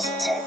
Washington.